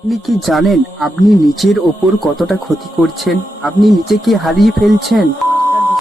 আপনি কি জানেন আপনি নিজের ওপর কতটা ক্ষতি করছেন? আপনি নিজেকে হারিয়ে ফেলছেন?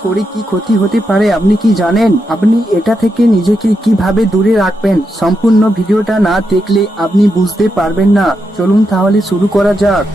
করে কি ক্ষতি হতে পারে আপনি কি জানেন? আপনি এটা থেকে নিজেকে কীভাবে দূরে রাখবেন? সম্পূর্ণ ভিডিওটা না দেখলে আপনি বুঝতে পারবেন না। চলুন তাহলে শুরু করা যাক।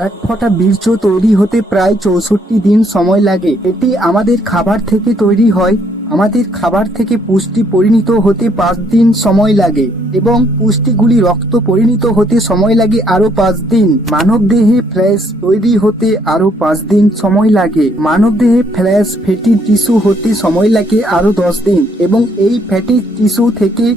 এক ফোঁটা বীর্য তৈরি হতে প্রায় চৌষট্টি দিন সময় লাগে। এটি আমাদের খাবার থেকে তৈরি হয়। আমাদের খাবার থেকে পুষ্টি পরিণত হতে পাঁচ দিন সময় লাগে এবং পুষ্টিগুলি রক্ত পরিণত হতে সময় লাগে আরও পাঁচ দিন। মানব দেহে ফ্ল্যাশ তৈরি হতে আরও পাঁচ দিন সময় লাগে। মানব দেহে ফ্ল্যাশ ফ্যাটি টিস্যু হতে সময় লাগে আরও দশ দিন এবং এই ফ্যাটি টিস্যু থেকে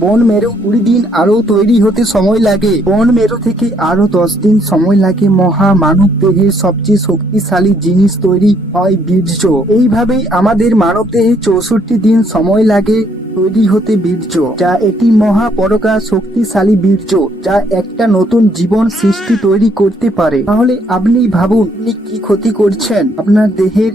বন মেরু কুড়ি দিন আরও তৈরি হতে সময় লাগে। বন মেরু থেকে আরও দশ দিন সময় লাগে। মহা মানব দেহের সবচেয়ে শক্তিশালী জিনিস তৈরি হয় বীর্য। এইভাবেই আমাদের মানব দেহে চৌষট্টি দিন সময় লাগে তৈরি হতে বীর্য, যা এটি মহা পরকা শক্তিশালী বীর্য, যা একটা নতুন জীবন সৃষ্টি তৈরি করতে পারে। তাহলে আপনি ভাবুন, আপনি কি ক্ষতি করছেন? আপনার দেহের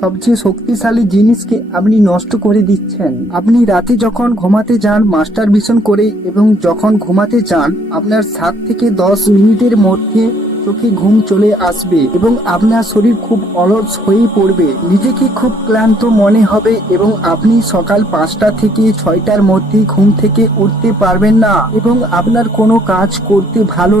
সবচেয়ে শক্তিশালী জিনিসকে আপনি নষ্ট করে দিচ্ছেন। আপনি রাতে যখন ঘুমাতে যান, মাস্টার ভিশন করে এবং যখন ঘুমাতে যান, আপনার সাত থেকে দশ মিনিটের মধ্যে চোখে ঘুম চলে আসবে এবং আপনার শরীর খুব অলস হয়ে পড়বে। নিজেকে খুব ক্লান্ত মনে হবে এবং আপনি সকাল পাঁচটা থেকে ছয়টার মধ্যে ঘুম থেকে উঠতে পারবেন না এবং আপনার কোনো কাজ করতে ভালো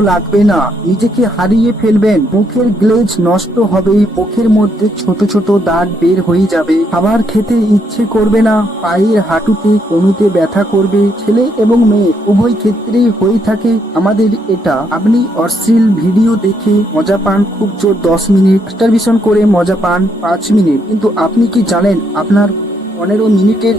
লাগবে না। নিজেকে হারিয়ে ফেলবেন। মুখের গ্লেজ নষ্ট হবে। মুখের মধ্যে ছোট ছোট দাগ বের হয়ে যাবে। খাবার খেতে ইচ্ছে করবে না। পায়ের হাঁটুতে কনুতে ব্যথা করবে। ছেলে এবং মেয়ে, উভয় ক্ষেত্রেই হয়ে থাকে আমাদের এটা। আপনি অশ্লীল ভিডিও দেখে, মজা পান খুব জোর দশ মিনিট। মাস্টারভিশন করে মজা পান পাঁচ মিনিট। কিন্তু আপনি কি জানেন, আপনার পনেরো মিনিটের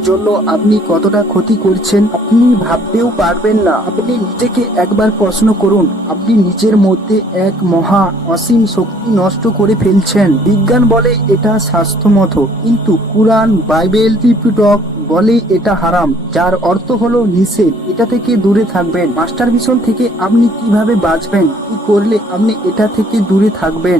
জন্য আপনি কতটা ক্ষতি করছেন? আপনি ভাবতেও পারবেন না। আপনি নিজেকে একবার প্রশ্ন করুন, আপনি নিজের মধ্যে এক মহা অসীম শক্তি নষ্ট করে ফেলছেন। বিজ্ঞান বলে এটা স্বাস্থ্যমত, কিন্তু কুরআন, বাইবেল ত্রিপিটক বলে এটা হারাম, যার অর্থ হলো নিষেধ। এটা থেকে দূরে থাকবেন। মাস্টার ভিশন থেকে আপনি কীভাবে বাঁচবেন? কি করলে আপনি এটা থেকে দূরে থাকবেন?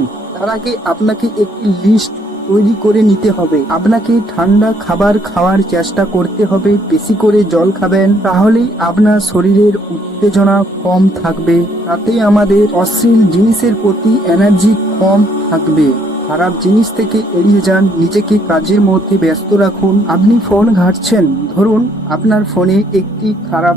তার আগে আপনাকে একটি লিস্ট তৈরি করে নিতে হবে। আপনাকে ঠান্ডা খাবার খাওয়ার চেষ্টা করতে হবে। বেশি করে জল খাবেন। তাহলেই আপনার শরীরের উত্তেজনা কম থাকবে। তাতে আমাদের অশ্লীল জিনিসের প্রতি এনার্জি কম থাকবে। খারাপ জিনিস থেকে এড়িয়ে যান, নিজেকে কাজের মধ্যে ব্যস্ত রাখুন। আপনি ফোন ঘাটছেন। ধরুন, আপনার ফোনে একটি খারাপ,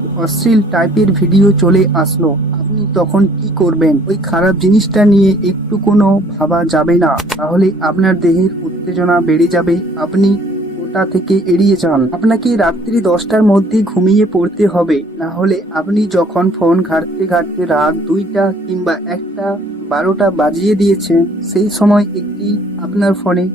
অশ্লীল টাইপের ভিডিও চলে আসলো। আপনি তখন কি করবেন? ওই খারাপ জিনিসটা নিয়ে একটু কোনো ভাবা যাবে না। তাহলে আপনার দেহের উত্তেজনা বেড়ে যাবে। আপনি ওটা থেকে এড়িয়ে যান। আপনাকে রাত্রি দশটার মধ্যে ঘুমিয়ে পড়তে হবে। না হলে আপনি যখন ফোন ঘাটতে ঘাটতে রাত দুইটা কিংবা একটা বারোটা বাজিয়ে দিয়েছে, সেই সময় একটি আপনার ফোনে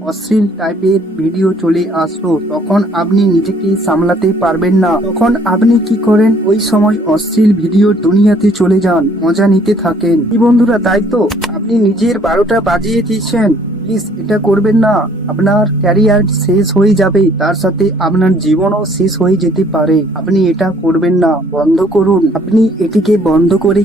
অশ্লীল টাইপের ভিডিও চলে আসলো। তখন আপনি নিজেকে সামলাতে পারবেন না। তখন আপনি কি করেন? ওই সময় অশ্লীল ভিডিও দুনিয়াতে চলে যান, মজা নিতে থাকেন। বন্ধুরা, তাই তো? আপনি নিজের বারোটা বাজিয়ে দিয়েছেন। প্লিজ এটা করবেন না। আপনার ক্যারিয়ার শেষ হয়ে যাবে, তার সাথে আপনার জীবনও শেষ হয়ে যেতে পারে। আপনি এটা করবেন না, বন্ধ করুন। আপনি এটিকে বন্ধ করে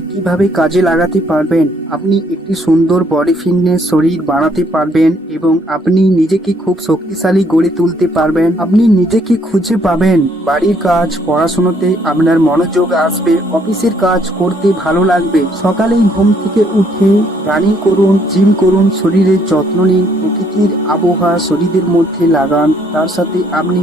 কীভাবে কাজে লাগাতে পারবেন? আপনি একটি সুন্দর বডি ফিটনেস শরীর বানাতে পারবেন এবং আপনি নিজেকে খুব শক্তিশালী গড়ে তুলতে পারবেন। আপনি নিজেকে খুঁজে পাবেন। বাড়ির কাজ, পড়াশোনাতে আপনার মনোযোগ আসবে, অফিসের কাজ করতে ভালো লাগবে। সকালেই ঘুম থেকে উঠে রানিং করুন জিম করুন, শরীরের যত্ন নিন প্রকৃতির আবহাওয়া শরীরের মধ্যে লাগান, তার সাথে আপনি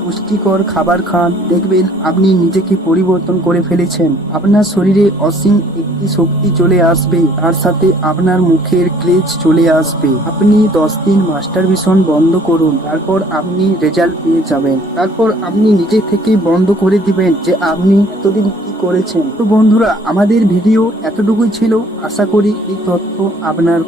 পুষ্টিকর খাবার খান। দেখবেন আপনি নিজেকে পরিবর্তন করে ফেলেছেন। আপনার শরীরে অসীম একটি শক্তি চলে আসবে, তার সাথে আপনার মুখের ক্লেজ চলে আসবে। আপনি দশ দিন মাস্টার ভিশন বন্ধ করুন, তারপর আপনি রেজাল্ট পেয়ে যাবেন। তারপর আপনি নিজে থেকেই বন্ধ করে দিবেন যে আপনি এতদিন কি করেছেন। তো বন্ধুরা, আমাদের ভিডিও এতটুকুই ছিল। আশা করি এই তথ্য আপনার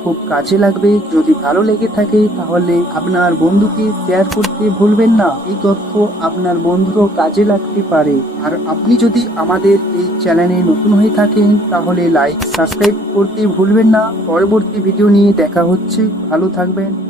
খুব কাজে লাগবে। যদি ভালো লেগে থাকে, তাহলে আপনার বন্ধুকে শেয়ার করতে ভুলবেন না। এই তথ্য আপনার বন্ধুরও কাজে লাগতে পারে। আর আপনি যদি আমাদের এই চ্যানেলে নতুন হয়ে থাকেন, তাহলে লাইক সাবস্ক্রাইব করতে ভুলবেন না। পরবর্তী ভিডিও নিয়ে দেখা হচ্ছে। ভালো থাকবেন।